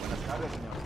Buenas tardes, señor.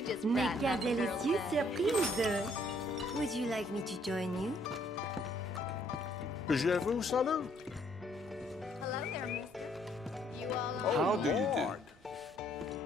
You just Méga frightened up the girls délicieuse surprise. Would you like me to join you? Je vous salue. Hello there, mister. You all Oh, on How do you do?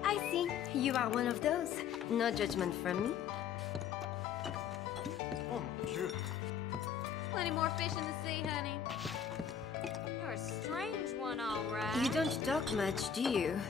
I see. You are one of those. No judgment from me. Oh. Plenty more fish in the sea, honey. You're a strange one, all right. You don't talk much, do you? You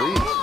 wait.